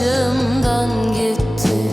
başımdan gitti.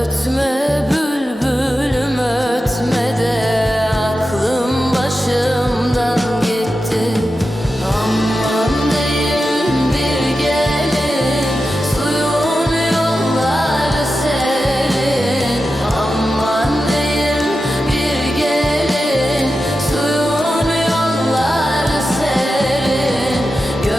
Ötme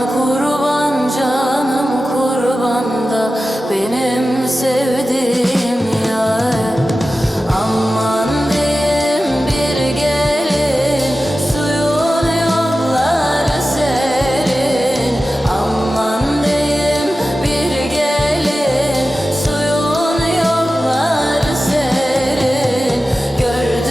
kurban canım kurbanda benim sevdiğim